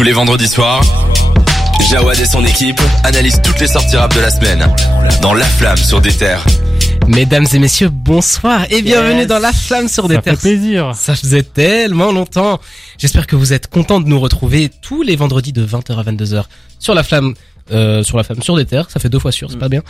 Tous les vendredis soirs, Jawad et son équipe analysent toutes les sorties rap de la semaine dans La Flamme sur des terres. Mesdames et messieurs, bonsoir et bienvenue dans La Flamme sur des Ça terres. fait plaisir. Ça faisait tellement longtemps. J'espère que vous êtes contents de nous retrouver tous les vendredis de 20h à 22h sur La Flamme. euh, sur la flamme sur des terres, ça fait deux fois sûr, c'est pas bien.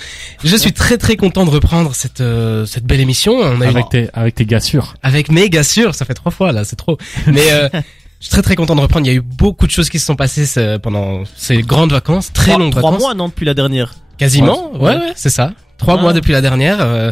Je suis très très content de reprendre cette euh, cette belle émission. On a eu Avec tes, avec tes gars sûrs. avec méga sûr, ça fait trois fois là, c'est trop. Mais euh, je suis très très content de reprendre. Il y a eu beaucoup de choses qui se sont passées ce- pendant ces grandes vacances, très Trois, longues trois vacances. mois non depuis la dernière. Quasiment, ouais, ouais, c'est ça. Trois Ah. mois depuis la dernière. euh,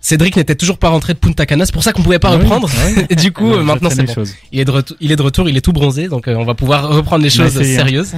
Cédric n'était toujours pas rentré de Punta Cana, c'est pour ça qu'on pouvait pas Oui, reprendre. Et du coup, euh, maintenant c'est bon. choses. Il est de retour, il est de retour, il est tout bronzé, donc euh, on va pouvoir reprendre les choses hein. sérieuses.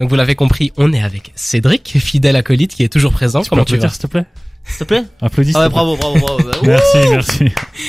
Donc vous l'avez compris, on est avec Cédric, fidèle acolyte, qui est toujours présent. Tu peux Comment tu vas s'il te plaît? S'il te plaît Applaudis. Ah ouais, bravo, bravo, bravo. Bah, ouh. Merci, merci.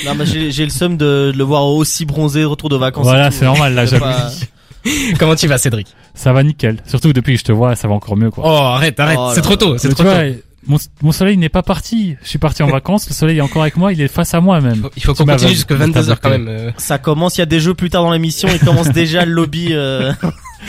non, mais j'ai j'ai le seum de, de le voir aussi bronzé, retour de vacances. Voilà, et tout. c'est normal, la C'est pas- jalousie. Comment tu vas, Cédric? Ça va nickel. Surtout depuis que je te vois, ça va encore mieux, quoi. Oh, arrête, arrête, Oh c'est là trop tôt, c'est Mais trop tu tôt. vois, mon, mon soleil n'est pas parti. Je suis parti en vacances, le soleil est encore avec moi, il est face à moi même. Il faut Tu qu'on m'as continue ta 22h quand même. euh. Ça commence, il y a des jeux plus tard dans l'émission, il commence déjà le lobby. Euh...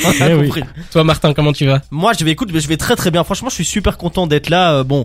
on a Eh oui. compris. Toi, Martin, comment tu vas? Moi, je vais écoute, je vais très très bien. Franchement, je suis super content d'être là. Euh, bon,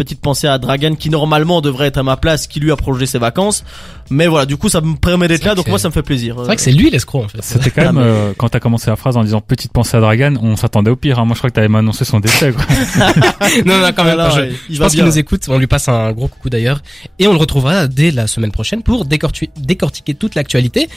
petite pensée à Dragan qui normalement devrait être à ma place, qui lui a prolongé ses vacances. Mais voilà, du coup, ça me permet d'être là, donc moi, ça me fait plaisir. C'est vrai que c'est lui l'escroc en fait. C'était quand même, mais- euh, quand t'as commencé la phrase en disant petite pensée à Dragan, on s'attendait au pire. Hein. Moi, je crois que t'avais annoncé son décès. Quoi. non, non, quand même Alors. Je, il je pense qu'il nous écoute. On lui passe un gros coucou d'ailleurs. Et on le retrouvera dès la semaine prochaine pour décortiquer toute l'actualité.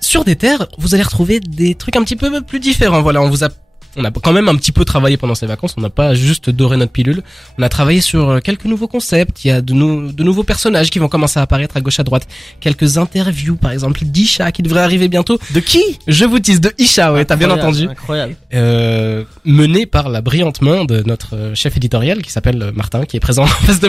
Sur des terres, vous allez retrouver des trucs un petit peu plus différents. Voilà, on vous a on a quand même un petit peu travaillé pendant ces vacances. On n'a pas juste doré notre pilule. On a travaillé sur euh, quelques nouveaux concepts. Il y a de, nou- de nouveaux personnages qui vont commencer à apparaître à gauche à droite. Quelques interviews, par exemple, d'Isha qui devrait arriver bientôt. De qui? Je vous tease de Isha, ouais, t'as bien entendu Incroyable. euh, mené par la brillante main de notre euh, chef éditorial qui s'appelle euh, Martin, qui est présent en face de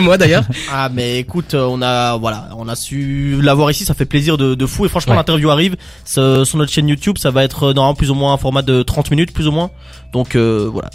moi d'ailleurs. Ah mais écoute, on a voilà, on a su l'avoir ici, ça fait plaisir de, de fou et franchement Ouais. l'interview arrive sur notre chaîne YouTube, ça va être normalement plus ou moins un format de 30 minutes plus ou moins. Donc euh, voilà,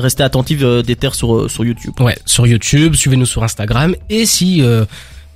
restez attentifs euh, des terres sur euh, sur YouTube. ouais, sur YouTube, suivez-nous sur Instagram et si euh,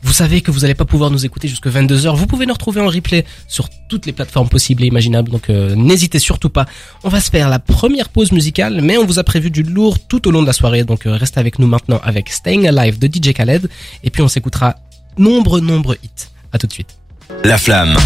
vous savez que vous n'allez pas pouvoir nous écouter jusque 22h, vous pouvez nous retrouver en replay sur toutes les plateformes possibles et imaginables. Donc euh, n'hésitez surtout pas. On va se faire la première pause musicale, mais on vous a prévu du lourd tout au long de la soirée. Donc euh, restez avec nous maintenant avec Staying Alive de DJ Khaled et puis on s'écoutera nombre nombre hits. À tout de suite. La Flamme.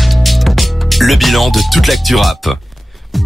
Le bilan de toute l'actu rap.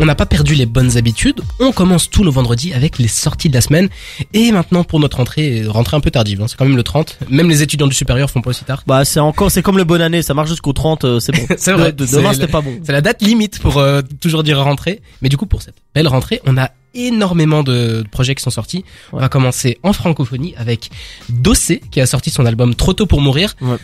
On n'a pas perdu les bonnes habitudes. On commence tous nos vendredis avec les sorties de la semaine. Et maintenant, pour notre rentrée, rentrée un peu tardive, hein, c'est quand même le 30. Même les étudiants du supérieur font pas aussi tard. Bah c'est encore, c'est comme le bonne année, ça marche jusqu'au 30, euh, c'est bon. C'est vrai, De- de- c'est demain c'était pas bon. C'est la date limite pour euh, toujours dire rentrée. Mais du coup, pour cette belle rentrée, on a énormément de projets qui sont sortis. On va commencer en francophonie avec Dossé, qui a sorti son album Trop tôt pour mourir. Ouais.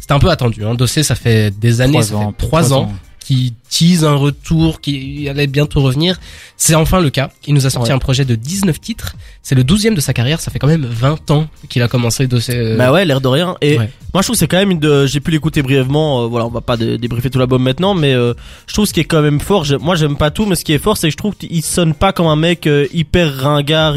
C'était un peu attendu. Hein. Dossé, ça fait des années, ça fait trois ans. Qui tease un retour, qui allait bientôt revenir. C'est enfin le cas. Il nous a sorti Ouais. un projet de 19 titres. C'est le 12e de sa carrière. Ça fait quand même 20 ans qu'il a commencé de ses... Bah ouais, l'air de rien. Et Ouais. moi je trouve que c'est quand même une de, j'ai pu l'écouter brièvement. euh, voilà, on va pas dé- débriefer tout l'album maintenant, mais euh, je trouve ce qui est quand même fort. Moi j'aime pas tout, mais ce qui est fort, c'est que je trouve qu'il sonne pas comme un mec euh, hyper ringard,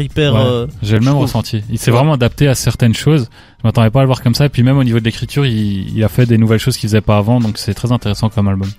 hyper. Ouais, euh, J'ai le même trouve. ressenti. Il s'est Ouais. vraiment adapté à certaines choses. Je m'attendais pas à le voir comme ça. Et puis même au niveau de l'écriture, il, il a fait des nouvelles choses qu'il faisait pas avant. Donc c'est très intéressant comme album.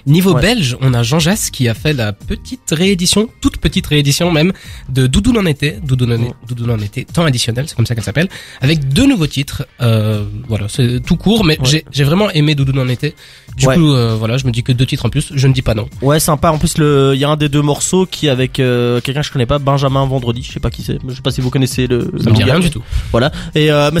Niveau Ouais. belge, on a Jean Jass qui a fait la petite réédition, toute petite réédition même, de Doudou en été, Doudou en, Ouais. Doudou en été, temps additionnel, c'est comme ça qu'elle s'appelle, avec deux nouveaux titres. Euh, voilà, c'est tout court, mais Ouais. j'ai j'ai vraiment aimé Doudou en été. Du Ouais. coup, euh, voilà, je me dis que deux titres en plus, je ne dis pas non. Ouais, sympa. En plus, il y a un des deux morceaux qui est avec euh, quelqu'un que je connais pas, Benjamin Vendredi. Je sais pas qui c'est. Je sais pas si vous connaissez le. Ça le me dit rien du tout. Voilà. Et euh, mais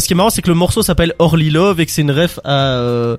ce qui est marrant, c'est que le morceau s'appelle Orly Love et que c'est une ref à euh,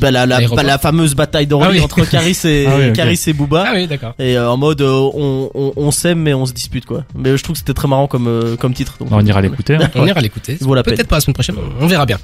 bah, la, la, bah, la fameuse bataille d'Orly Ah oui. entre Caris et Ah oui. Caris et Booba. Ah oui, d'accord. Et euh, en mode euh, on, on, on s'aime mais on se dispute quoi. Mais je trouve que c'était très marrant comme euh, comme titre. Donc, On ira l'écouter. hein. On ira l'écouter. Peut-être pas la semaine prochaine, on verra bien.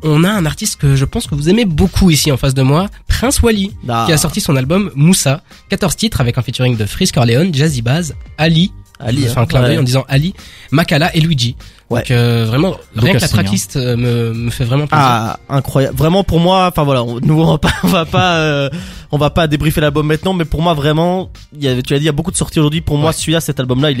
On a un artiste que je pense que vous aimez beaucoup ici en face de moi, Prince Wally, Ah, qui a sorti son album Moussa, 14 titres avec un featuring de Frisk Corleone, Jazzy Baz, Ali, Ali, un clin d'œil en disant Ali, Makala et Luigi. Ouais. Donc euh, vraiment, Beau rien que la hein. tracklist euh, me, me fait vraiment plaisir. Ah incroyable. Vraiment pour moi, enfin voilà, on, nous on va pas, on va pas, euh, on va pas débriefer l'album maintenant, mais pour moi vraiment, y avait, tu as dit, il y a beaucoup de sorties aujourd'hui. Pour moi, celui-là, cet album-là, il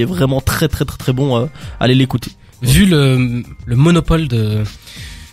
est vraiment très très très très bon. euh, allez l'écouter. Vu le, le monopole de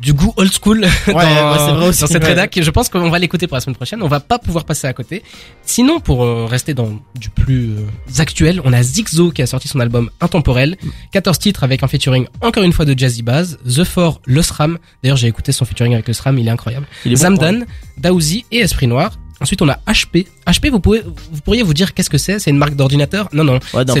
du goût old school dans, ouais, c'est vrai aussi, dans cette ouais. rédac. Je pense qu'on va l'écouter pour la semaine prochaine. On va pas pouvoir passer à côté. Sinon, pour euh, rester dans du plus euh, actuel, on a Zigzo qui a sorti son album Intemporel. 14 titres avec un featuring encore une fois de Jazzy Baz, The Four, Le SRAM. D'ailleurs, j'ai écouté son featuring avec Le SRAM, il est incroyable. Il est bon, Zamdan, Daouzi et Esprit Noir. Ensuite, on a HP. HP, vous pouvez, vous pourriez vous dire qu'est-ce que c'est? C'est une marque d'ordinateur? Non, non. Ouais, C'est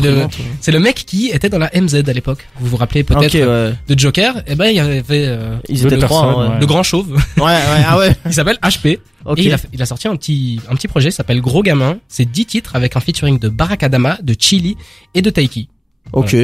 le, ouais. c'est le mec qui était dans la MZ à l'époque. Vous vous rappelez peut-être Ok, ouais. de Joker? Eh ben, il y avait euh, Ils Deux étaient trois, personnes, hein, ouais. ouais. le grand chauve. Ouais, ouais, ah ouais. il s'appelle HP. Ok. Et il a, il a sorti un petit, un petit projet, s'appelle Gros Gamin. C'est 10 titres avec un featuring de Barakadama, de Chili et de Taiki. Ok.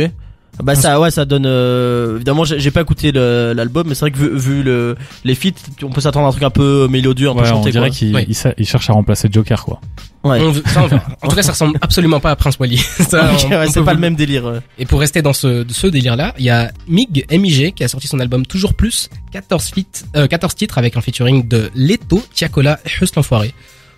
Bah ça ouais ça donne euh, évidemment j'ai j'ai pas écouté le- l'album mais c'est vrai que vu, vu le les feats on peut s'attendre à un truc un peu mélodieux un peu Ouais, on chanté dirait quoi. qu'il Ouais. il cherche à remplacer Joker, quoi. Ouais. On ça, on en tout cas, ça ressemble absolument pas à Prince Wally. On- on c'est pas vous- le même délire. Et pour rester dans ce, ce délire-là, il y a Mig, MIG, qui a sorti son album Toujours Plus, 14, feats, euh, 14 titres avec un featuring de Leto, Tiakola et l'Enfoiré.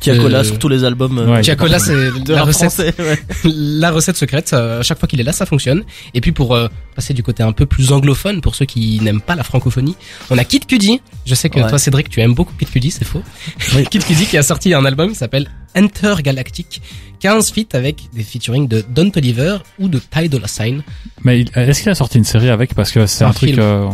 Tiakola Euh, sur tous les albums. euh, Ouais, Tiakola, c'est de la recette, français, ouais. la recette secrète. euh, À chaque fois qu'il est là, ça fonctionne. Et puis pour euh, passer du côté un peu plus anglophone, pour ceux qui n'aiment pas la francophonie, on a Kid Cudi. Je sais que Ouais. toi, Cédric, tu aimes beaucoup Kid Cudi, c'est faux. Kid Cudi qui a sorti un album qui s'appelle Enter Galactic. 15 feats avec des featuring de Don Toliver ou de Ty Dolla Sign. Mais il- est-ce qu'il a sorti une série avec? Parce que c'est Un un, truc. euh,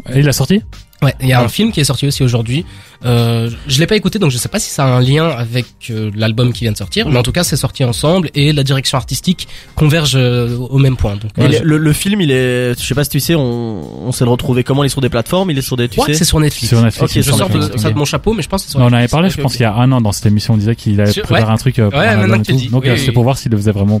et il a sorti? Ouais, il y a un film qui est sorti aussi aujourd'hui. Euh, je l'ai pas écouté, donc je sais pas si ça a un lien avec euh, l'album qui vient de sortir. Mais en tout cas, c'est sorti ensemble et la direction artistique converge euh, au même point. Donc, euh, le, je le- le film, il est, je sais pas si tu sais, on, on sait le retrouver comment Il est sur des plateformes, il est sur des, tu que sais c'est sur Netflix. Sur Netflix. Ok, il me Je sur semble sors de, c'est ça de mon chapeau, mais je pense que c'est sur Non, on en avait parlé, je pense, ok. il y a un an dans cette émission, on disait qu'il allait Sur- préparer ouais. un truc euh, pour Ouais, un maintenant album que et tu tout. dis. Donc Oui, euh, oui, c'était oui. pour voir s'il le faisait vraiment ou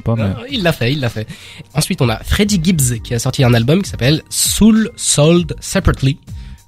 pas. Mais... Il l'a fait, il l'a fait. Ensuite, on a Freddie Gibbs qui a sorti un album qui s'appelle Soul Sold Separately.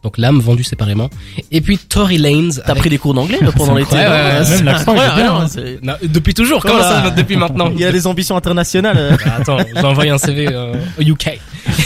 Donc l'âme vendue séparément. Et puis Tory Lanez. T'as avec- pris des cours d'anglais pendant l'été. Ouais, ouais, depuis toujours. Comment ça depuis maintenant Il y a des ambitions internationales. euh. Ah, Attends, j'ai envoyé un CV euh, au UK.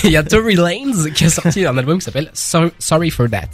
Il y a Tory Lanez qui a sorti un album qui s'appelle So- Sorry for That.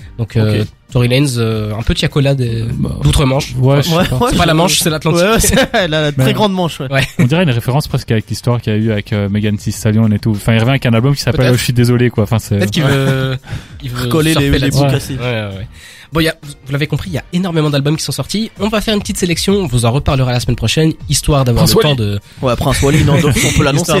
Donc euh, Ok. Tory Lanez, euh, un peu Tiakola de- Bah, d'outre-Manche. Ouais, Ouais, ouais, C'est pas la Manche, c'est l'Atlantique. Ouais, ouais, c'est la, très grande manche. Ouais. Ouais. On dirait une référence presque avec l'histoire qu'il y a eu avec euh, Megan Thee Stallion et tout. Enfin, il revient avec un album qui s'appelle oh, Je suis désolé, quoi. Enfin, c'est. Peut-être qu'il veut, il veut Recoller surfer les, les bouts Ouais. cassés. Ouais, ouais, ouais. Bon, il y a, vous l'avez compris, il y a énormément d'albums qui sont sortis. On va faire une petite sélection. On vous en reparlera la semaine prochaine, histoire d'avoir le temps de, Ouais, Prince Wally, non, donc on peut l'annoncer.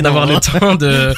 d'avoir le temps de,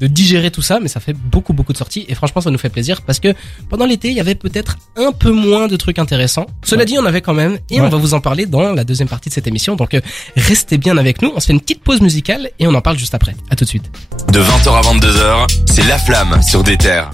de digérer tout ça, mais ça fait beaucoup beaucoup de sorties et franchement ça nous fait plaisir parce que pendant l'été il y avait peut-être un peu moins de trucs intéressants. Cela Ouais. dit on avait quand même et Ouais. on va vous en parler dans la deuxième partie de cette émission donc euh, restez bien avec nous. On se fait une petite pause musicale et on en parle juste après. À tout de suite. De 20h à 22h, c'est La Flamme sur des terres.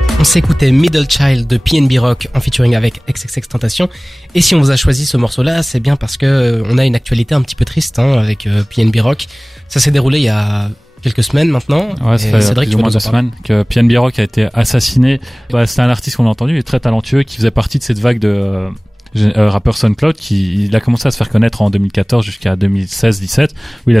On s'écoutait Middle Child de PNB Rock en featuring avec XXX Tentation. Et si on vous a choisi ce morceau-là, c'est bien parce que euh, on a une actualité un petit peu triste hein, avec euh, PNB Rock. Ça s'est déroulé il y a quelques semaines maintenant. Ouais, ça fait Cédric, plus tu ou moins deux semaines que PNB Rock a été assassiné. Bah, c'est un artiste qu'on a entendu, il est très talentueux, qui faisait partie de cette vague de euh, euh, rappeurs SoundCloud. Qui il a commencé à se faire connaître en 2014 jusqu'à 2016-17, où il a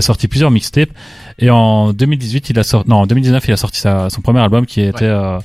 sorti plusieurs mixtapes. Et en 2018, il a sorti, non, en 2019, il a sorti sa, son premier album qui était euh,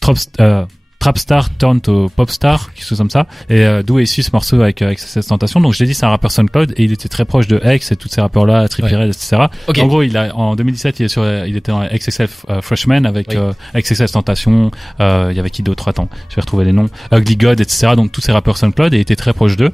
Trop, euh, Trapstar Turn to Popstar, quelque chose comme ça. Et euh, d'où est issu ce morceau avec, euh, avec cette tentation. Donc je l'ai dit, c'est un rappeur SoundCloud et il était très proche de X et tous ces rappeurs-là, Trippie Ouais. Etc. En gros, il a en 2017, il est sur, il était dans XXL euh, Freshman avec Oui. euh, XXL Tentation. Euh, il y avait qui d'autre? Attends, je vais retrouver les noms. Ugly God, etc. Donc tous ces rappeurs SoundCloud et il était très proche d'eux.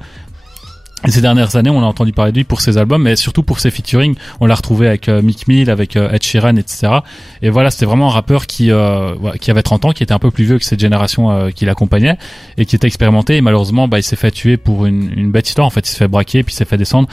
Ces dernières années, on a entendu parler de lui pour ses albums, mais surtout pour ses featuring. On l'a retrouvé avec euh, Mick Mill, avec euh, Ed Sheeran, etc. Et voilà, c'était vraiment un rappeur qui euh, qui avait 30 ans, qui était un peu plus vieux que cette génération euh, qui l'accompagnait et qui était expérimenté. Et malheureusement, bah, il s'est fait tuer pour une, une bête histoire. En fait, il s'est fait braquer, puis s'est fait descendre.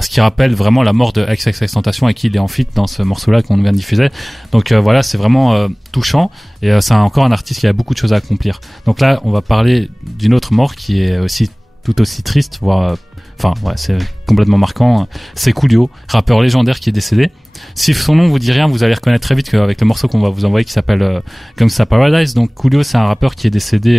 Ce qui rappelle vraiment la mort de XXX Tentation, avec qui il est en feat dans ce morceau-là qu'on vient de diffuser. Donc voilà, c'est vraiment touchant. Et c'est encore un artiste qui a beaucoup de choses à accomplir. Donc là, on va parler d'une autre mort qui est aussi tout aussi triste, voire enfin ouais, c'est complètement marquant. C'est Coolio, rappeur légendaire qui est décédé. Si son nom vous dit rien, vous allez reconnaître très vite qu'avec le morceau qu'on va vous envoyer qui s'appelle euh, Gangsta Paradise. Donc Coolio, c'est un rappeur qui est décédé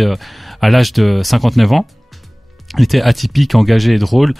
euh, à l'âge de 59 ans. Il était atypique, engagé et drôle.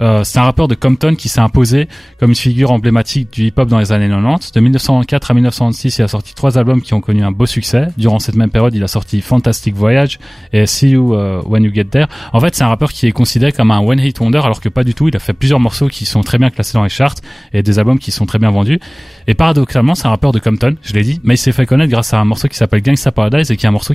Euh, c'est un rappeur de Compton qui s'est imposé comme une figure emblématique du hip-hop dans les années 90. De 1994 à 1996, il a sorti trois albums qui ont connu un beau succès. Durant cette même période, il a sorti Fantastic Voyage et See You euh, When You Get There. En fait, c'est un rappeur qui est considéré comme un one-hit wonder, alors que pas du tout. Il a fait plusieurs morceaux qui sont très bien classés dans les charts et des albums qui sont très bien vendus. Et paradoxalement, c'est un rappeur de Compton, je l'ai dit, mais il s'est fait connaître grâce à un morceau qui s'appelle Gangsta Paradise et qui est un morceau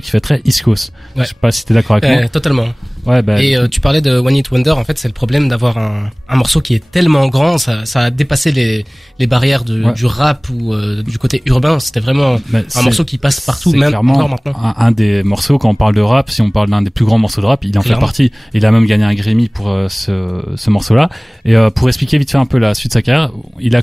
qui fait très East Coast. Ouais. Je sais pas si t'es d'accord avec moi. Euh, totalement. Ouais, bah, Et euh, tu parlais de One Hit Wonder, en fait, c'est le problème d'avoir un, un morceau qui est tellement grand, ça, ça a dépassé les, les barrières de, Ouais. du rap ou euh, du côté urbain. C'était vraiment bah, un morceau qui passe partout, même clairement maintenant. un, un des morceaux quand on parle de rap, si on parle d'un des plus grands morceaux de rap, il en Clairement. fait partie. Il a même gagné un Grammy pour euh, ce, ce morceau-là. Et euh, pour expliquer vite fait un peu la suite de sa carrière, il a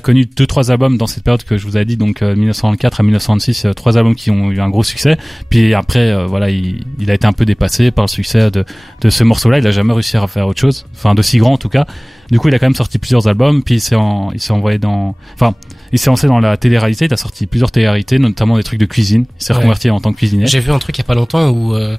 connu deux trois albums dans cette période que je vous ai dit, donc euh, 1994 à 1996, euh, trois albums qui ont eu un gros succès. Puis après, euh, voilà, il, il a été un peu dépassé par le succès de, de ce morceau-là. Il a jamais réussi à faire autre chose, enfin de si grand en tout cas. Du coup, il a quand même sorti plusieurs albums, puis il s'est en- il s'est envoyé dans, enfin, il s'est lancé dans la télé-réalité. Il a sorti plusieurs télé-réalités, notamment des trucs de cuisine. Il s'est Ouais. reconverti en tant que cuisinier. J'ai vu un truc il y a pas longtemps où euh,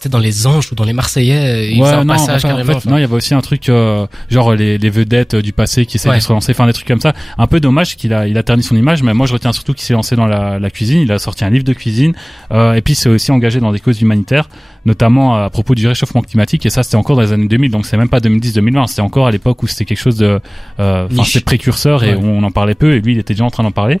c'était dans les Anges ou dans les Marseillais. Faisait un non, passage enfin, en carrément. fait, non, il y avait aussi un truc euh, genre les, les vedettes euh, du passé qui essaient Ouais. de se relancer, enfin des trucs comme ça. Un peu dommage qu'il a il a terni son image, mais moi je retiens surtout qu'il s'est lancé dans la, la cuisine. Il a sorti un livre de cuisine euh, et puis il s'est aussi engagé dans des causes humanitaires, notamment à propos du réchauffement climatique. Et ça c'était encore dans les années 2000, donc c'est même pas 2010-2020. C'était encore à l'époque où c'était quelque chose de, euh, enfin Niche. c'était précurseur et Ouais. on en parlait peu. Et lui il était déjà en train d'en parler.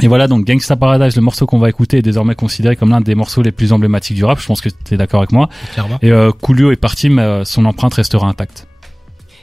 Et voilà, donc Gangsta Paradise, le morceau qu'on va écouter, est désormais considéré comme l'un des morceaux les plus emblématiques du rap. Je pense que tu es d'accord avec moi. Clairement. Et euh, Coolio est parti, mais euh, son empreinte restera intacte.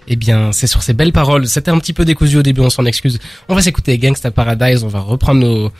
Eh bien, c'est sur ces belles paroles. C'était un petit peu décousu au début, on s'en excuse. On va s'écouter Gangsta Paradise, on va reprendre nos,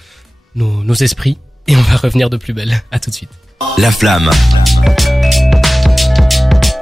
nos, nos esprits et on va revenir de plus belle. À tout de suite. La flamme.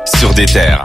Sur des terres.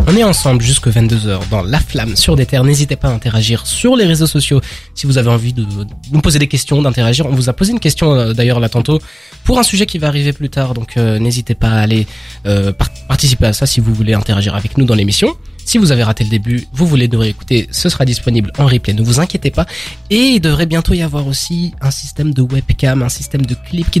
On est ensemble jusque 22h dans La Flamme sur des terres. N'hésitez pas à interagir sur les réseaux sociaux si vous avez envie de nous poser des questions, d'interagir. On vous a posé une question euh, d'ailleurs là tantôt pour un sujet qui va arriver plus tard. Donc euh, n'hésitez pas à aller euh, par- participer à ça si vous voulez interagir avec nous dans l'émission. Si vous avez raté le début, vous voulez nous réécouter, ce sera disponible en replay. Ne vous inquiétez pas. Et il devrait bientôt y avoir aussi un système de webcam, un système de clip qui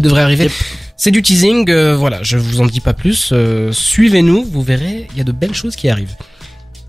devrait arriver. Yep. C'est du teasing, euh, voilà, je vous en dis pas plus. Euh, Suivez-nous, vous verrez, il y a de belles choses qui arrivent.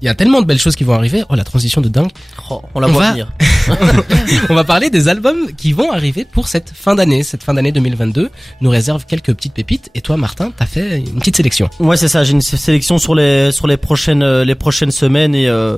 Il y a tellement de belles choses qui vont arriver. Oh, la transition de dingue. Oh, on la On voit va- venir. On va parler des albums qui vont arriver pour cette fin d'année. Cette fin d'année 2022 nous réserve quelques petites pépites. Et toi, Martin, t'as fait une petite sélection. Ouais, c'est ça. J'ai une sé- sélection sur les sur les prochaines euh, les prochaines semaines et euh,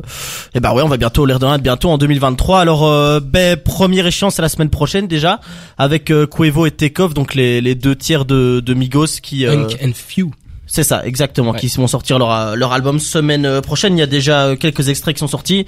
et bah ouais, on va bientôt l'air de rien, bientôt en 2023. Alors euh, ben première échéance c'est la semaine prochaine déjà avec euh, Quavo et Takeoff, donc les les deux tiers de de Migos qui euh, Punk and Few. C'est ça, exactement, Ouais. qui vont sortir leur, euh, leur album semaine euh, prochaine. Il y a déjà euh, quelques extraits qui sont sortis,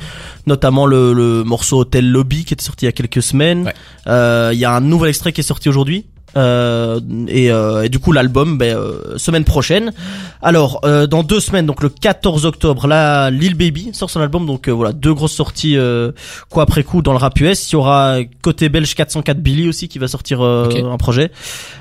notamment le, le morceau Hotel Lobby qui était sorti il y a quelques semaines. Ouais. Euh, il y a un nouvel extrait qui est sorti aujourd'hui. Euh, et, euh, et du coup l'album ben, euh, semaine prochaine. Alors euh, dans deux semaines donc le 14 octobre là Lil Baby sort son album. Donc euh, voilà deux grosses sorties euh, quoi après coup dans le rap US il y aura côté belge 404 Billy aussi qui va sortir euh, Ok. un projet.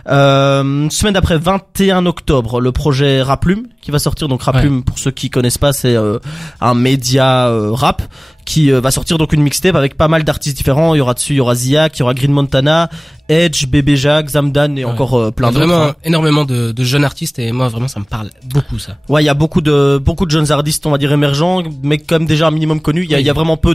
Euh, semaine d'après 21 octobre le projet Raplume qui va sortir. Donc Raplume pour ceux qui connaissent pas c'est euh, un média euh, rap qui euh, va sortir donc une mixtape avec pas mal d'artistes différents il y aura dessus il y aura Ziak il y aura Green Montana Edge Bébé Jacques Zamdan et Ouais. encore euh, plein Il y a d'autres Vraiment hein. énormément de, de jeunes artistes et moi vraiment ça me parle beaucoup ça. Ouais, il y a beaucoup de beaucoup de jeunes artistes, on va dire émergents, mais comme déjà un minimum connus. Il y a, Oui. y a vraiment peu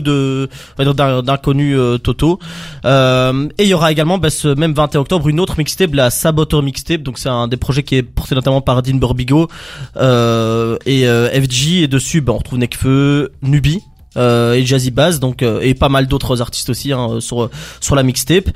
de d'inconnus euh, totaux. Euh, et il y aura également bah, ce même 21 octobre une autre mixtape, la Saboteur mixtape. Donc c'est un des projets qui est porté notamment par Dean Burbigo euh, et euh, FG. Et dessus, bah, on retrouve Nekfeu, Nubi. Euh, et Jazzy Bass donc euh, et pas mal d'autres artistes aussi hein, sur sur la mixtape.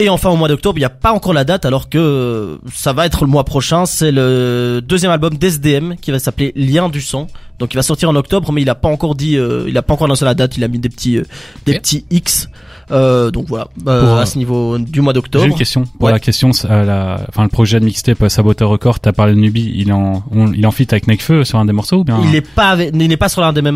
Et enfin au mois d'octobre il n'y a pas encore la date alors que euh, ça va être le mois prochain. C'est le deuxième album d'SDM qui va s'appeler Lien du sang. Donc il va sortir en octobre mais il a pas encore dit euh, il a pas encore annoncé la date. Il a mis des petits euh, des petits X euh, donc voilà euh, Pour, à ce niveau du mois J'ai d'octobre une question. Pour Ouais. la question, euh, la, enfin le projet de mixtape euh, Saboteur Record, t'as parlé de Nubi, il en, on- il en fit avec Nekfeu sur un des morceaux ou bien il est pas avec- il n'est pas sur l'un des mêmes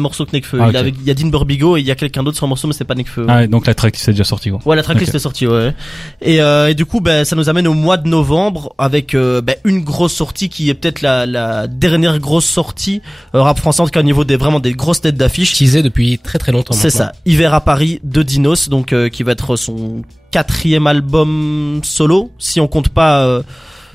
morceaux que Nekfeu Ah, il, est ok. avec- il y a Dean Burbigo et il y a quelqu'un d'autre sur un morceau mais c'est pas Nekfeu Ah, ouais, donc la track c'est déjà sorti quoi. Ouais, la tracklist Ok. est sortie, ouais. Et, euh, et du coup, ben, ça nous amène au mois de novembre avec euh, ben, une grosse sortie qui est peut-être la, la dernière grosse sortie rap français, en tout cas au niveau des vraiment des grosses têtes d'affiche. Teasé depuis très très longtemps. C'est ça, Hiver à Paris de Dinos, donc euh, qui va être son quatrième album solo, si on compte pas euh,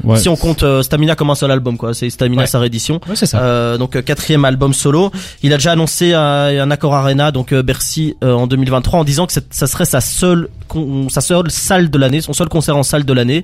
Ouais. Si on compte euh, Stamina comme un seul album, quoi. C'est Stamina Ouais. sa réédition. Ouais, ça. Donc quatrième album solo. Il a déjà annoncé un, accord Arena, donc Bercy en 2023, en disant que ça serait sa seule, con- sa seule salle de l'année, son seul concert en salle de l'année.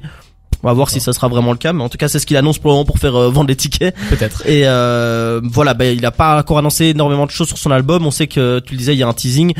On va voir si ça sera vraiment le cas, mais en tout cas c'est ce qu'il annonce pour le moment pour faire euh, vendre les tickets. Peut-être. Et euh, voilà, ben il a pas encore annoncé énormément de choses sur son album. On sait que tu le disais, il y a un teasing.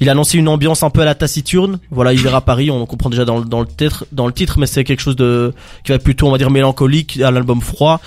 Il a annoncé une ambiance un peu à la taciturne. Voilà, il verra Paris. On comprend déjà dans, le- dans le titre, dans le titre, mais c'est quelque chose de qui va être plutôt, on va dire, mélancolique, à l'album froid.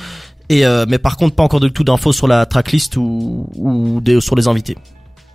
Et euh, mais par contre, pas encore du tout d'infos sur la tracklist ou ou des, sur les invités.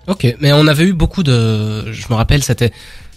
Ok, mais on avait eu beaucoup de, je me rappelle, c'était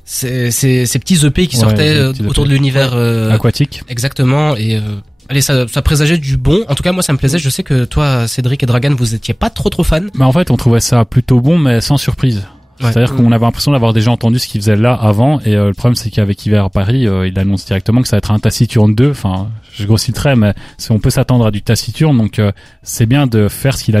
ces, ces, ces petits EP qui Ouais, sortaient euh, petits autour EP. de l'univers euh, Aquatique. exactement et euh, allez ça, ça présageait du bon. En tout cas moi ça me plaisait. Je sais que toi Cédric et Dragan vous étiez pas trop trop fans. Mais en fait, on trouvait ça plutôt bon, mais sans surprise. Ouais. C'est-à-dire qu'on avait l'impression d'avoir déjà entendu ce qu'il faisait là avant, et euh, le problème c'est qu'avec Hiver à Paris, euh, il annonce directement que ça va être un taciturne 2. Enfin, je grossis le trait, mais c'est- on peut s'attendre à du taciturne, donc euh, c'est bien de faire ce qu'il a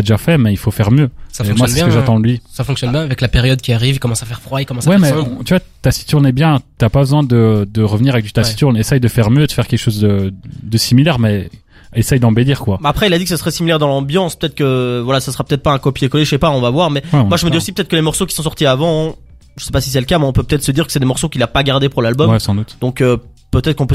déjà fait, mais il faut faire mieux. Ça Et fonctionne moi, c'est ce que j'attends de lui. Ça fonctionne bien avec la période qui arrive. Il commence à faire froid, il commence à Ouais, faire mais sombre. tu vois, taciturne est bien. T'as pas besoin de, de revenir avec du taciturne. Essaye de faire mieux, de faire quelque chose de, de similaire, mais essaye d'embellir quoi. Mais après, il a dit que ça serait similaire dans l'ambiance. Peut-être que voilà, ça sera peut-être pas un copier-coller. Je sais pas, on va voir. Mais Ouais, moi, je me dis aussi peut-être que les morceaux qui sont sortis avant, je sais pas si c'est le cas, mais on peut peut-être se dire que c'est des morceaux qu'il a pas gardés pour l'album. Ouais, sans doute. Donc euh, peut-être qu'on peut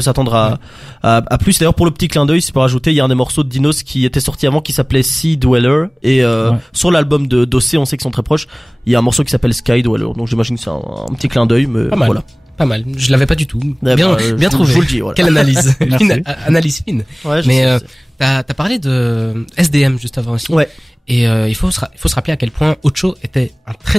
s'attendre à, à, à plus. D'ailleurs pour le petit clin d'œil, c'est pour rajouter, il y a un des morceaux de Dinos qui était sorti avant qui s'appelait Sea Dweller et euh, Ouais. sur l'album de Dossé, on sait qu'ils sont très proches. Il y a un morceau qui s'appelle Sky Dweller. Donc j'imagine que c'est un, un petit clin d'œil, mais voilà. Pas mal. Je l'avais pas du tout. Ouais, Bien, bah, euh, bien trouvé. Je vous le dis. Voilà. Quelle analyse. Fine, analyse fine. Ouais, je Mais, euh. T'as as parlé de SDM juste avant aussi. Ouais. Et euh, il faut se, il faut se rappeler à quel point Ocho était un très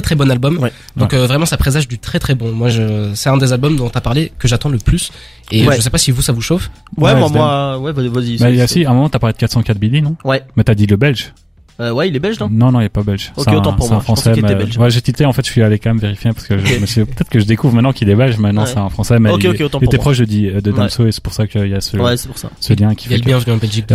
très bon album. Ouais. Donc euh, vraiment ça présage du très très bon. Moi je c'est un des albums dont t'as parlé que j'attends le plus. Et Ouais. je sais pas si vous ça vous chauffe. Ouais, Ouais, moi, SDM. moi, ouais, vas-y. vas-y, Mais c'est- il y a c'est- aussi, à un moment, t'as parlé de 404 Billy, non? Ouais. Mais t'as dit le belge. Euh, ouais, il est belge, non Non, non, il est pas belge. Ok, C'est un- autant pour c'est moi. un Je pensais français. qu'il était mais- belge. Ouais, j'ai tilté, en fait, je suis allé quand même vérifier parce que je me suis, peut-être que je découvre maintenant qu'il est belge, mais non, Ouais. c'est un français, mais il, ok, autant il pour était moi. proche de, Di- de Ouais. Damso et c'est pour ça qu'il y a ce, Ouais, c'est pour ça. ce lien qui Il fait le que... bienvenu en Belgique. Et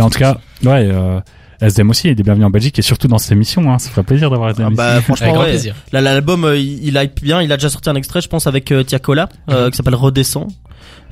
en tout cas, ouais, euh, SDM aussi, il est bienvenu en Belgique et surtout dans cette émission, hein. Ça ferait plaisir d'avoir SDM Ah, bah, franchement, ouais. plaisir. Là, L'album, euh, il, il hype bien. Il a déjà sorti un extrait, je pense, avec euh, Tiakola, euh, qui s'appelle Redescend.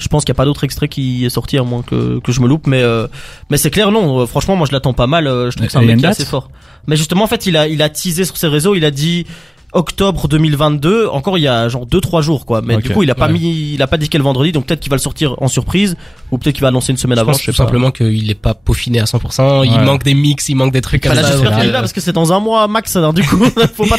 Je pense qu'il n'y a pas d'autre extrait qui est sorti, à moins que, que je me loupe. Mais, euh, mais c'est clair, non. euh, franchement, moi, je l'attends pas mal. euh, je trouve que c'est un mec assez fort. Mais justement, en fait, il a, il a teasé sur ses réseaux. Il a dit octobre 2022. Encore, il y a genre deux trois jours, quoi. Mais du coup, il a pas Ouais. mis, il a pas dit quel vendredi. Donc peut-être qu'il va le sortir en surprise, ou peut-être qu'il va annoncer une semaine Je avant. pense Je sais tout pas. simplement qu'il est pas peaufiné à 100%. Il manque des mix, il manque des trucs comme Bah, là, ça. j'espère donc, qu'il est euh, là parce que c'est dans un mois max. Alors du coup, faut pas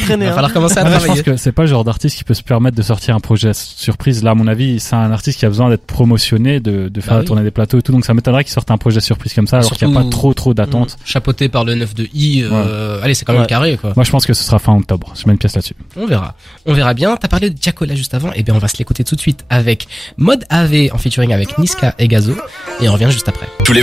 traîner. Il va hein. falloir commencer à Ouais, je pense travailler. que c'est pas le genre d'artiste qui peut se permettre de sortir un projet surprise. Là, à mon avis, c'est un artiste qui a besoin d'être promotionné, de, de faire Bah la oui. tournée des plateaux et tout. Donc ça m'étonnerait qu'il sorte un projet surprise comme ça, alors qu'il n'y a pas trop trop d'attente. Chapeauté par le 9 de I. euh, Allez, c'est quand même Ouais. carré quoi. Moi, je pense que ce sera fin octobre. Je mets une pièce là-dessus. On verra. On verra bien. T'as parlé de Diacola juste avant. Eh bien, on va se l'écouter tout de suite avec Mode AV en featuring avec Niska et Gazo. Et on revient juste après. Tous les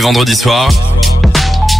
vendredis soirs,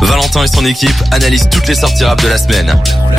Valentin et son équipe analysent toutes les sorties rap de la semaine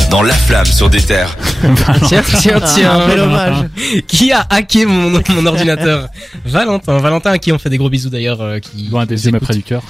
dans La Flamme sur des terres. Tiens, tiens, Ah, tiens. bel hommage. qui a hacké mon, mon ordinateur Valentin. Valentin à qui on fait des gros bisous d'ailleurs. euh, qui Loin des yeux, mais près du cœur.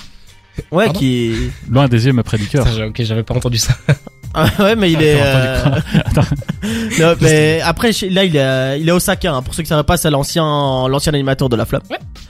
Ouais, Pardon qui. Loin des yeux, mais près du cœur. Putain, Ok, j'avais pas entendu ça. Ah ouais, mais il est. Attends, euh, non, mais après, chez- là, il est, il est Osaka. Hein. Pour ceux qui savent pas, c'est l'ancien, l'ancien animateur de la flamme.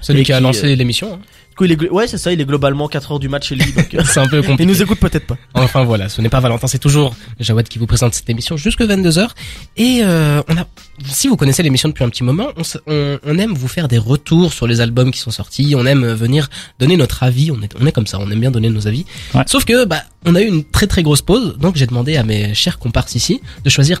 Celui Et qui a lancé l'émission. hein. Il est, ouais, c'est ça. Il est globalement 4 heures du match chez lui. Donc, euh, C'est un peu compliqué. il nous écoute peut-être pas. Enfin voilà, ce n'est pas Valentin, c'est toujours Jawad qui vous présente cette émission jusque 22h. Et euh, on a, si vous connaissez l'émission depuis un petit moment, on, s- on, on aime vous faire des retours sur les albums qui sont sortis. On aime venir donner notre avis. On est, on est comme ça, on aime bien donner nos avis. Ouais. Sauf que bah, on a eu une très très grosse pause, donc j'ai demandé à mes chers comparses ici de choisir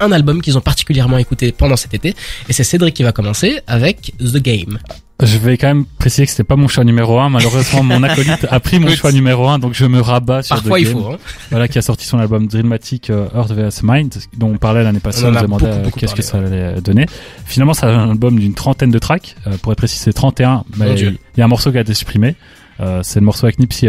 un album qu'ils ont particulièrement écouté pendant cet été. Et c'est Cédric qui va commencer avec The Game. Je vais quand même préciser que c'était pas mon choix numéro un. Malheureusement, mon acolyte a pris mon choix numéro un, donc je me rabats sur Parfois The il faut. Hein. Voilà, qui a sorti son album Dreamatic euh, Earth vs Mind, dont on parlait l'année passée, On on, demandait euh, qu'est-ce que ça allait donner. Finalement, c'est un album d'une trentaine de tracks, euh, pour être précis, c'est 31, mais il y a un morceau qui a été supprimé. Euh, c'est le morceau avec Nipsey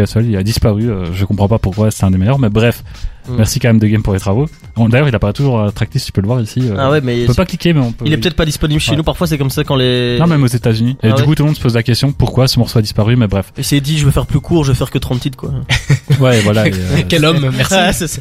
Hussle, il a disparu, euh, je comprends pas pourquoi c'est un des meilleurs, mais bref, Mm. merci quand même de Game pour les travaux. D'ailleurs, il apparaît toujours à la tracklist, tu peux le voir ici. euh, Ah ouais, mais on peut pas cliquer, mais on peut. il est peut-être pas disponible chez Ouais. nous. Parfois, c'est comme ça quand les. Non, même aux États-Unis. Et Ah du ouais. coup, tout le monde se pose la question pourquoi ce morceau a disparu, mais bref. Et c'est dit, je vais faire plus court, je vais faire que 30 titres, quoi. Ouais, voilà. et, euh, Quel homme, merci. C'est ça.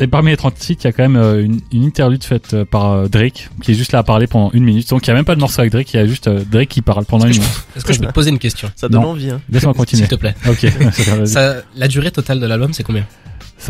Et parmi les 30 titres, il y a quand même euh, une, une interlude faite euh, par euh, Drake, qui est juste là à parler pendant une minute. Donc il y a même pas de morceau avec Drake, il y a juste euh, Drake qui parle pendant une minute. Est-ce que je peux te poser une question? Ça donne Non. envie. Hein. Laisse-moi continuer. S'il te plaît. Ok. Ça, la durée totale de l'album, c'est combien?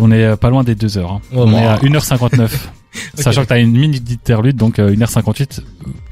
On est euh, pas loin des deux heures. hein. Oh, On bon. est à 1h59. Sachant que t'as une minute d'interlude, donc euh, 1h58.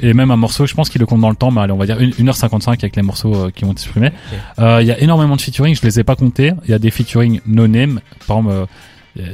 Et même un morceau, je pense qu'il le compte dans le temps, mais allez, on va dire une- 1h55 avec les morceaux euh, qui vont s'exprimer. Euh, Il y a énormément de featuring, je les ai pas comptés. Il y a des featuring no-name. Par exemple, euh, euh,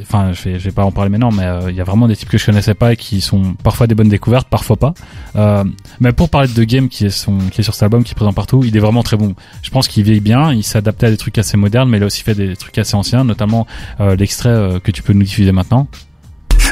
enfin, je vais, je vais pas en parler maintenant, mais euh, il y a vraiment des types que je connaissais pas et qui sont parfois des bonnes découvertes, parfois pas. Euh, mais pour parler de Game qui est, son, qui est sur cet album, qui est présent partout, il est vraiment très bon. Je pense qu'il vieillit bien, il s'est adapté à des trucs assez modernes, mais il a aussi fait des trucs assez anciens, notamment euh, l'extrait euh, que tu peux nous diffuser maintenant.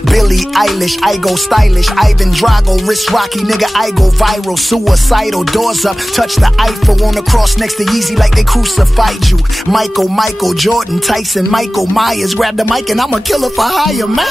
Billie Eilish, I go stylish. Ivan Drago, wrist rocky, nigga, I go viral. Suicidal, doors up, touch the Eiffel on the cross next to Yeezy like they crucified you. Michael, Michael, Jordan, Tyson, Michael Myers, grab the mic and I'm a killer for hire, man.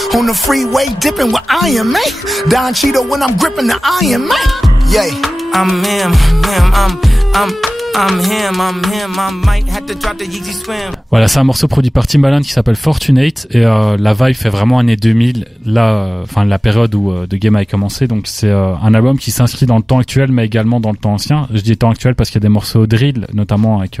On the freeway, dipping with Iron Man. Don Cheeto when I'm gripping the Iron Man. Yeah. I'm him, him, I'm, I'm, I'm him, I'm him. I might have to drop the Yeezy swim. Voilà, c'est un morceau produit par Timbaland qui s'appelle Fortunate et euh, la vibe fait vraiment année 2000, là, euh, enfin la période où euh, The Game a commencé. Donc c'est euh, un album qui s'inscrit dans le temps actuel, mais également dans le temps ancien. Je dis temps actuel parce qu'il y a des morceaux drill, notamment avec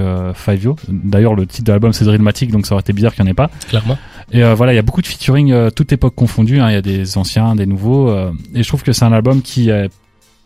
euh, Fivio. D'ailleurs, le titre de l'album c'est Drillmatic, donc ça aurait été bizarre qu'il n'y en ait pas. Clairement. Et euh, voilà, il y a beaucoup de featuring, euh, toute époque confondue. hein. Il y a des anciens, des nouveaux, euh, et je trouve que c'est un album qui est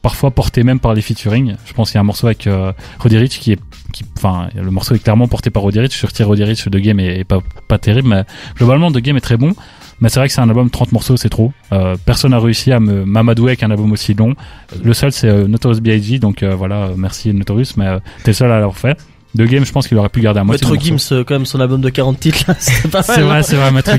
parfois porté même par les featuring. Je pense qu'il y a un morceau avec euh, Roddy Ricch qui est, qui, enfin, le morceau est clairement porté par Roddy Ricch. Je retire Roddy Ricch de Game est, pas pas terrible, mais globalement The Game est très bon. Mais c'est vrai que c'est un album 30 morceaux, c'est trop. Euh, personne n'a réussi à me m'amadouer avec un album aussi long. Le seul c'est euh, Notorious B.I.G. Donc euh, voilà, euh, merci Notorious, mais t'es seul à l'avoir fait. The Game, je pense qu'il aurait pu garder à moitié. Maître. Gims, euh, quand même, son album de 40 titres, là, c'était pas mal. C'est hein. vrai, c'est vrai, Maître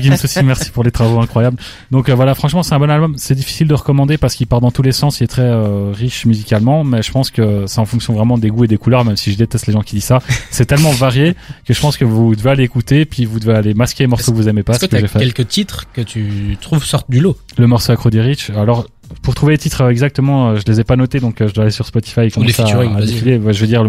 Gims aussi, merci pour les travaux incroyables. Donc euh, voilà, franchement, c'est un bon album. C'est difficile de recommander parce qu'il part dans tous les sens, il est très euh, riche musicalement, mais je pense que c'est en fonction vraiment des goûts et des couleurs, même si je déteste les gens qui disent ça. C'est tellement varié que je pense que vous devez aller écouter, puis vous devez aller masquer les morceaux que vous aimez pas, Est-ce ce que que j'ai fait. quelques titres que tu trouves sortent du lot? Le morceau Roddy Rich. Alors, pour trouver les titres euh, exactement, euh, je les ai pas notés, donc euh, je dois aller sur Spotify et Ou les à, featuring, à. Ouais, je veux dire le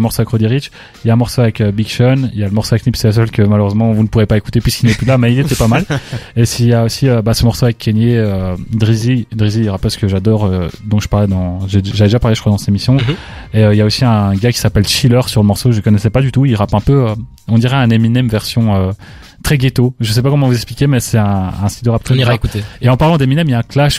morceau avec Roddy Rich. Il y a un morceau avec Big Sean, il y a le morceau avec Nipsey Hussle que malheureusement vous ne pourrez pas écouter puisqu'il n'est plus là, mais il était pas mal. Et s'il y a aussi bah, ce morceau avec Kenny, euh, Drizzy, Drizzy, rappeuse que j'adore, euh, dont je parlais dans, j'avais déjà parlé je crois dans cette émission. Mhm. Et euh, il y a aussi un gars qui s'appelle Chiller sur le morceau, je connaissais pas du tout. Il rappe un peu, on dirait un Eminem version euh, très ghetto. Je sais pas comment vous expliquer, mais c'est un, un style de rap très On ira écouter. Et en parlant d'Eminem, il y a un clash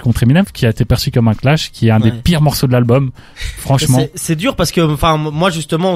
contre Eminem qui a été perçu comme un clash, qui est un des pires morceaux de l'album. Franchement, C'est- dur parce que, enfin, moi justement,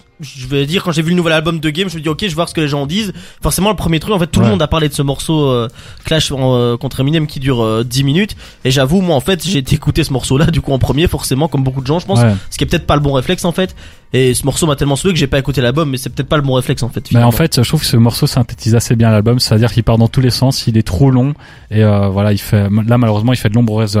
je vais dire quand j'ai vu le nouvel album de Game, je me dis ok, je vais voir ce que les gens disent. Forcément, le premier truc, en fait, tout Ouais. le monde a parlé de ce morceau euh, Clash euh, contre Eminem qui dure euh, 10 minutes. Et j'avoue, moi, en fait, j'ai été écouter ce morceau-là, du coup, en premier, forcément, comme beaucoup de gens, je pense. ouais. Ce qui est peut-être pas le bon réflexe, en fait. Et ce morceau m'a tellement saoulé que j'ai pas écouté l'album, mais c'est peut-être pas le bon réflexe, en fait. Mais en fait, je trouve que ce morceau synthétise assez bien l'album, c'est-à-dire qu'il part dans tous les sens, il est trop long et euh, voilà, il fait là malheureusement il fait de l'ombre au reste de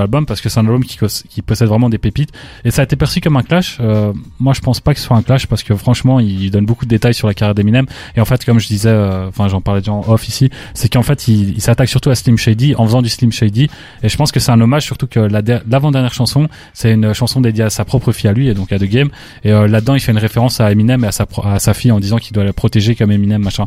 l'album parce que c'est un album qui possède vraiment des pépites et ça a été perçu comme un clash. Euh, moi, je pense pas que ce soit un clash parce que franchement, il donne beaucoup de détails sur la carrière d'Eminem. Et en fait, comme je disais, euh, enfin j'en parlais déjà en off ici, c'est qu'en fait il, s'attaque surtout à Slim Shady en faisant du Slim Shady. Et je pense que c'est un hommage surtout que la der- l'avant-dernière chanson, c'est une chanson dédiée à sa propre fille à lui et donc à The Game. Et euh, là-dedans il fait une référence à Eminem et à sa, pro- à sa fille en disant qu'il doit la protéger comme Eminem machin.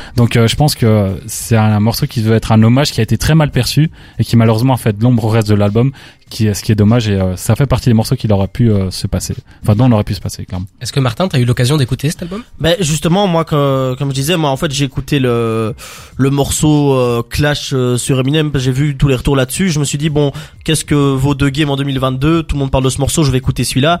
Donc euh, je pense que c'est un, morceau qui veut être un hommage qui a été très mal perçu et qui malheureusement a fait de l'ombre au reste de l'album, qui est ce qui est dommage et euh, ça fait partie des morceaux qui aurait pu euh, se passer, enfin dont on aurait pu se passer clairement. Est-ce que Martin, t'as eu l'occasion d'écouter cet album? Ben justement moi que- comme je disais moi en fait j'ai écouté le le morceau euh, Clash euh, sur Eminem. J'ai vu tous les retours là-dessus. Je me suis dit bon qu'est-ce que vaut deux games en 2022 tout le monde parle de ce morceau je vais écouter celui-là.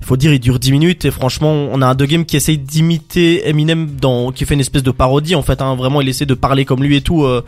Il faut dire il dure 10 minutes et franchement on a un deux game qui essaye d'imiter Eminem dans qui fait une espèce de parodie en fait hein, vraiment il essaie de parler comme lui et tout euh,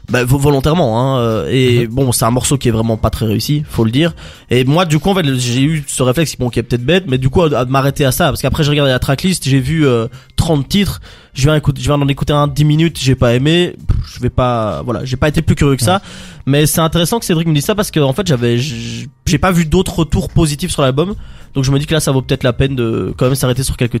bah, vo- volontairement hein, euh, et bon c'est un morceau qui est vraiment pas très réussi faut le dire. Et moi du coup en fait j'ai eu ce réflexe bon qui est peut-être bête mais du coup à, à m'arrêter à ça parce qu'après j'ai regardé la tracklist j'ai vu euh, 30 titres je viens écouter je viens écouter un 10 minutes j'ai pas aimé je vais pas voilà j'ai pas été plus curieux que ça mais c'est intéressant que Cédric me dise ça parce que en fait j'avais j'ai pas vu d'autres retours positifs sur l'album donc je me dis que là ça vaut peut-être la peine de quand même s'arrêter sur quelques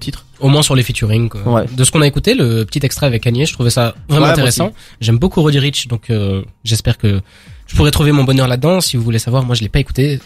titres Au moins sur les featuring. Quoi. Ouais. De ce qu'on a écouté, le petit extrait avec Kanye, je trouvais ça vraiment Ouais, intéressant. J'aime beaucoup Roddy Rich, donc euh, j'espère que je pourrais trouver mon bonheur là-dedans. Si vous voulez savoir, moi je l'ai pas écouté.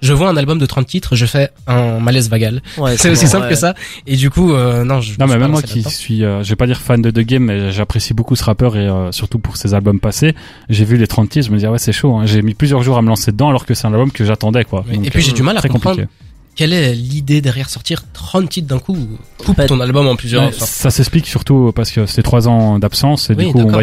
Je vois un album de 30 titres, je fais un malaise vagal. Ouais, C'est aussi bon, simple ouais. que ça. Et du coup, euh, non, je. Non mais même moi qui suis, euh, je vais pas dire fan de The Game, mais j'apprécie beaucoup ce rappeur et euh, surtout pour ses albums passés. J'ai vu les 30 titres, je me dis ah ouais c'est chaud. hein. J'ai mis plusieurs jours à me lancer dedans alors que c'est un album que j'attendais quoi. Donc, et puis j'ai euh, du mal à très comprendre compliqué. Quelle est l'idée derrière sortir 30 titres d'un coup. Coupe ton album en plusieurs. Ouais, ça s'explique surtout parce que c'est trois ans d'absence et Oui, du coup on va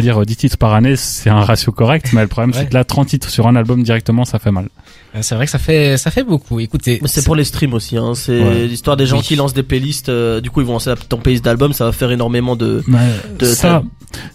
dire 10 titres par année c'est un ratio correct mais le problème Ouais. c'est que là 30 titres sur un album directement ça fait mal. C'est vrai que ça fait ça fait beaucoup. Écoutez, Mais c'est pour les streams aussi, hein. C'est Ouais. l'histoire des gens Oui. qui lancent des playlists. euh, du coup, ils vont lancer ton playlist d'album, ça va faire énormément de. de Tes ça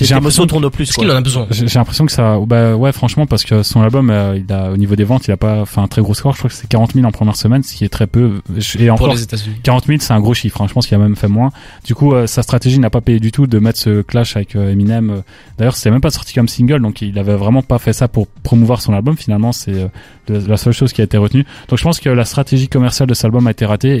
j'ai l'impression tournent au plus. Quoi. qu'il en a besoin? J'ai j'ai l'impression que ça bah ouais franchement parce que son album euh, il a au niveau des ventes il a pas fait un très gros score je crois que c'est 40 000 en première semaine ce qui est très peu et pour encore les États-Unis 40 000 c'est un gros chiffre hein. je pense qu'il a même fait moins du coup euh, sa stratégie n'a pas payé du tout de mettre ce clash avec euh, Eminem Euh, d'ailleurs c'était même pas sorti comme single donc il avait vraiment pas fait ça pour promouvoir son album finalement c'est euh, de- la seule chose qui a été retenue donc je pense que la stratégie commerciale de cet album a été ratée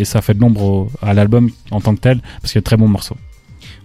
et ça fait de l'ombre à l'album en tant que tel parce qu'il y a de très bons morceaux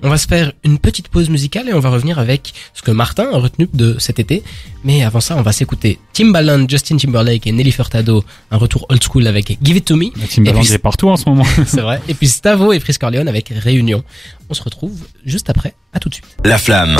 On va se faire une petite pause musicale et on va revenir avec ce que Martin a retenu de cet été. Mais avant ça, on va s'écouter Timbaland, Justin Timberlake et Nelly Furtado. Un retour old school avec Give It To Me. la Timbaland puis- est partout en ce moment C'est vrai. Et puis Stavo et Frisk Corleone avec Réunion. On se retrouve juste après. À tout de suite. La flamme.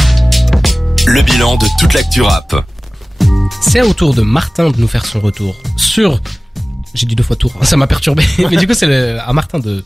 Le bilan de toute l'actu rap. C'est au tour de Martin de nous faire son retour sur. J'ai dit deux fois tour, hein, ça m'a perturbé. Mais du coup, c'est à Martin de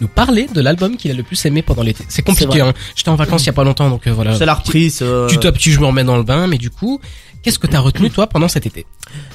nous parler de l'album qu'il a le plus aimé pendant l'été. C'est compliqué. Hein. J'étais en vacances il y a pas longtemps, donc euh, voilà. C'est la reprise. euh, Petit à petit, je me remets dans le bain. Mais du coup, qu'est-ce que t'as retenu toi pendant cet été?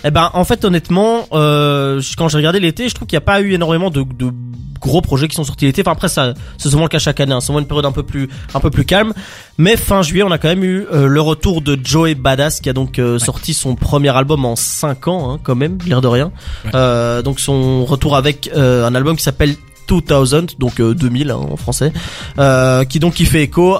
Eh ben, en fait, honnêtement, euh, quand j'ai regardé l'été, je trouve qu'il n'y a pas eu énormément de, de gros projets qui sont sortis l'été. Enfin, après, ça, c'est souvent le cas chaque année. hein. C'est souvent une période un peu plus, un peu plus calme. Mais fin juillet, on a quand même eu euh, le retour de Joey Badass, qui a donc euh, sorti son premier album en 5 ans, hein, quand même, l'air de rien. Ouais. Euh, donc son retour avec un album qui s'appelle 2000, donc euh, 2000 hein, en français, euh, qui donc qui fait écho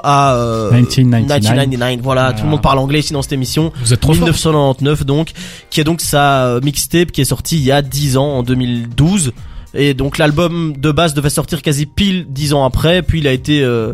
à euh, 1999. 1999. Voilà, tout le monde parle anglais ici dans cette émission. Vous êtes trop fort. 1999 donc, qui est donc sa mixtape qui est sortie il y a 10 ans en 2012. Et donc l'album de base devait sortir quasi pile 10 ans après, puis il a été euh,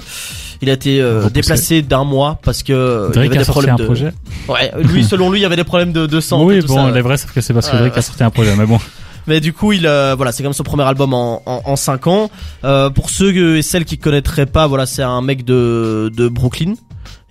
il a été euh, déplacé d'un mois parce que euh, il y Drake avait a des sorti problèmes un de projet Ouais, lui selon lui il y avait des problèmes de, de sang oui et tout bon ça. les vrais sauf que c'est parce que Drake a sorti un projet mais bon Mais du coup, il euh, voilà, c'est comme son premier album en en, en 5 ans. Euh, pour ceux et celles qui connaîtraient pas, voilà, c'est un mec de de Brooklyn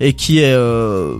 et qui est euh,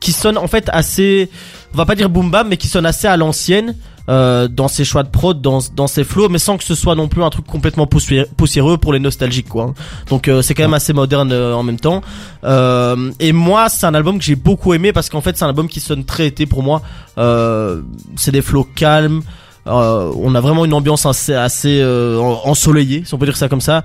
qui sonne en fait assez on va pas dire boom bap mais qui sonne assez à l'ancienne euh, dans ses choix de prod dans dans ses flows mais sans que ce soit non plus un truc complètement poussiéreux, pour les nostalgiques quoi. hein. Donc euh, c'est quand même assez moderne euh, en même temps. Euh, et moi, c'est un album que j'ai beaucoup aimé parce qu'en fait, c'est un album qui sonne très été pour moi. Euh, c'est des flows calmes. Euh, on a vraiment une ambiance assez, assez euh, en- ensoleillée, si on peut dire ça comme ça.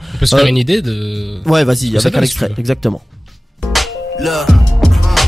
On peut se faire Euh, une idée de. Ouais, vas-y, Ça avec un extrait, exactement. Look,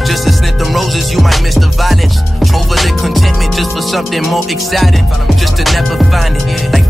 just to snip them roses, you might miss the violence. Overlook contentment just for something more exciting. Just to never find it, like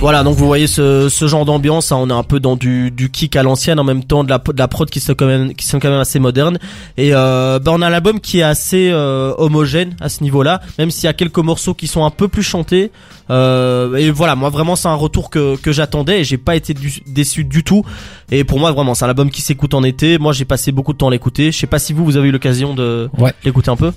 Voilà, donc vous voyez ce, ce genre d'ambiance, hein, on est un peu dans du, du kick à l'ancienne, en même temps de la, de la prod qui sont quand même, qui sont quand même assez modernes. Et euh, bah, on a un album qui est assez euh, homogène à ce niveau-là, même s'il y a quelques morceaux qui sont un peu plus chantés. Euh, et voilà, moi vraiment c'est un retour que, que j'attendais et j'ai pas été du- déçu du tout. Et pour moi vraiment c'est un album qui s'écoute en été. Moi j'ai passé beaucoup de temps à l'écouter. Je sais pas si vous vous avez eu l'occasion de Ouais. l'écouter un peu.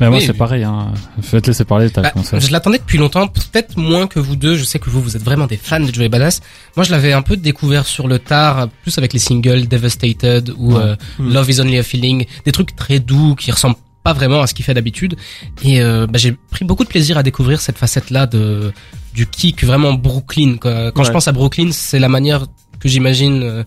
mais moi Oui, c'est oui. pareil hein. je vais te laisser parler t'as Bah, je l'attendais depuis longtemps, peut-être moins que vous deux. Je sais que vous, vous êtes vraiment des fans de Joey Badass. Moi, je l'avais un peu découvert sur le tard, plus avec les singles Devastated ou Ouais. euh, Mm. Love Is Only a Feeling, des trucs très doux qui ressemblent pas vraiment à ce qu'il fait d'habitude. Et euh, bah, j'ai pris beaucoup de plaisir à découvrir cette facette-là de du kick vraiment Brooklyn. quoi. Quand Ouais. je pense à Brooklyn, c'est la manière que j'imagine. euh,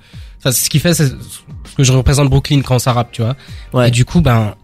Enfin, ce qui fait, c'est ce que je représente Brooklyn quand ça rappe, tu vois. Ouais. Et du coup, ben,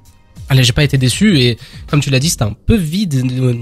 allez, j'ai pas été déçu. Et comme tu l'as dit, c'était un peu vide euh,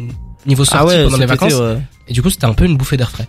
niveau sortie pendant les été, vacances. Et du coup, c'était un peu une bouffée d'air frais.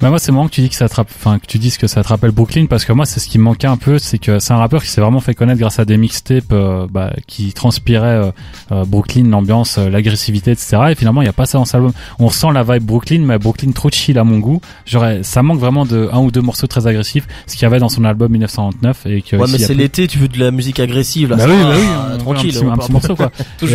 Bah moi c'est marrant que tu dis que ça te enfin que tu dises que ça te rappelle Brooklyn parce que moi c'est ce qui me manquait un peu c'est que c'est un rappeur qui s'est vraiment fait connaître grâce à des mixtapes euh, bah, qui transpiraient euh, euh, Brooklyn l'ambiance euh, l'agressivité etc et finalement il y a pas ça dans cet album on ressent la vibe Brooklyn mais Brooklyn trop chill à mon goût j'aurais ça manque vraiment de un ou deux morceaux très agressifs ce qu'il y avait dans son album 1999 et que Ouais, mais c'est l'été, tu veux de la musique agressive là. Bah oui, va, bah oui, un- tranquille. un petit, un petit morceau quoi. Et,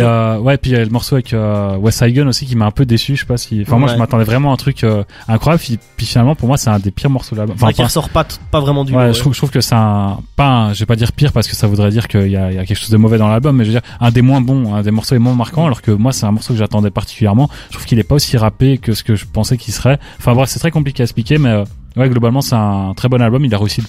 euh, ouais, puis il y a le morceau avec euh, West Side Gun aussi qui m'a un peu déçu. Je sais pas si. Enfin, moi, je m'attendais vraiment à un truc incroyable. Puis, puis finalement, pour moi, c'est un des pires morceaux de l'album. Enfin, qui ressort pas, pas vraiment du ouais, lot, je trouve, je trouve que c'est un, pas, un- je vais pas dire pire parce que ça voudrait dire qu'il y a, il y a quelque chose de mauvais dans l'album, mais je veux dire un des moins bons, un des morceaux les moins marquants. Alors que moi, c'est un morceau que j'attendais particulièrement. Je trouve qu'il est pas aussi rappé que ce que je pensais qu'il serait. Enfin bref, c'est très compliqué à expliquer, mais euh, ouais, globalement, c'est un très bon album. Il a réussi le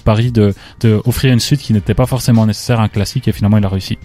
pari de, de offrir une suite qui n'était pas forcément nécessaire, un classique, et finalement, il a réussi.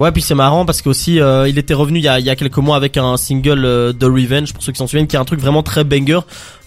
Ouais, puis c'est marrant parce qu'aussi euh, il était revenu il y a, il y a quelques mois avec un single euh, The Revenge pour ceux qui s'en souviennent, qui est un truc vraiment très banger.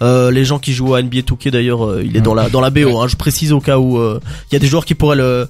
Euh, les gens qui jouent à NBA 2K d'ailleurs, euh, il est dans la dans la BO. Hein, je précise au cas où euh, il y a des joueurs qui pourraient le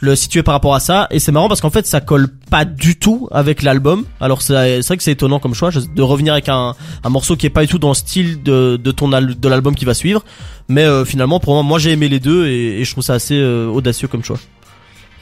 le situer par rapport à ça. Et c'est marrant parce qu'en fait ça colle pas du tout avec l'album. Alors c'est vrai que c'est étonnant comme choix de revenir avec un un morceau qui est pas du tout dans le style de de ton de l'album qui va suivre. Mais euh, finalement pour moi, moi j'ai aimé les deux et, et je trouve ça assez audacieux comme choix.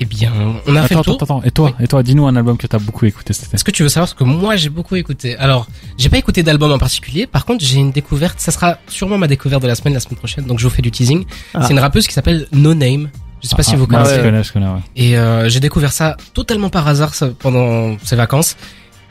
Eh bien, on a fait Attends, le tour. attends, attends. Et toi, et toi, dis-nous un album que t'as beaucoup écouté cet été. Est-ce que tu veux savoir ce que moi j'ai beaucoup écouté? Alors, j'ai pas écouté d'album en particulier. Par contre, j'ai une découverte. Ça sera sûrement ma découverte de la semaine, la semaine prochaine. Donc, je vous fais du teasing. Ah. C'est une rappeuse qui s'appelle No Name. Je sais pas si Ah, vous ah, connaissez. Je connais, je connais, ouais. Et euh, j'ai découvert ça totalement par hasard ça, pendant ces vacances.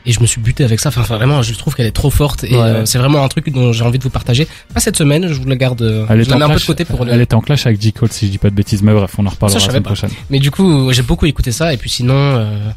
Et je me suis buté avec ça. Enfin, vraiment, je trouve qu'elle est trop forte. Et Ouais. euh, c'est vraiment un truc dont j'ai envie de vous partager. Pas cette semaine, je vous la garde. euh, Elle je la un peu de clash, côté pour le. elle était en clash avec J. Cole, si je dis pas de bêtises, mais bref, on en reparlera Ça, la semaine pas. prochaine. Mais du coup, j'ai beaucoup écouté ça. Et puis sinon, euh,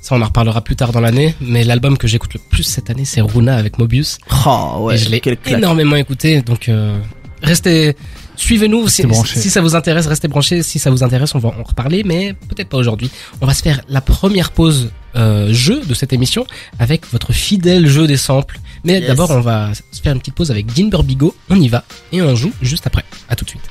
ça on en reparlera plus tard dans l'année. Mais l'album que j'écoute le plus cette année, c'est Runa avec Mobius. Oh ouais, et je l'ai énormément écouté. Donc euh, restez, suivez-nous. Si, ça vous intéresse, restez branchés. Si ça vous intéresse, on va en reparler, mais peut-être pas aujourd'hui. On va se faire la première pause euh, jeu de cette émission avec votre fidèle jeu des samples. Mais Yes. d'abord, on va se faire une petite pause avec Dean Burbigo. On y va et on joue juste après. À tout de suite.